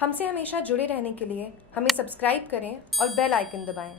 हमसे हमेशा जुड़े रहने के लिए हमें सब्सक्राइब करें और बेल आइकन दबाएँ।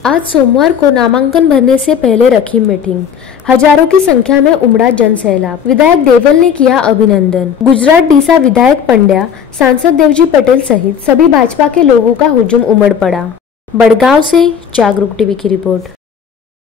आज सोमवार को नामांकन भरने से पहले रखी मीटिंग। हज़ारों की संख्या में उमड़ा जन सैलाब। विधायक देवल ने किया अभिनंदन। गुजरात डीसा विधायक पंड्या, सांसद देवजी पटेल सहित सभी भाजपा के लोगों का हुजूम उमड़ पड़ा। बड़गांव से जागरूक टीवी की रिपोर्ट।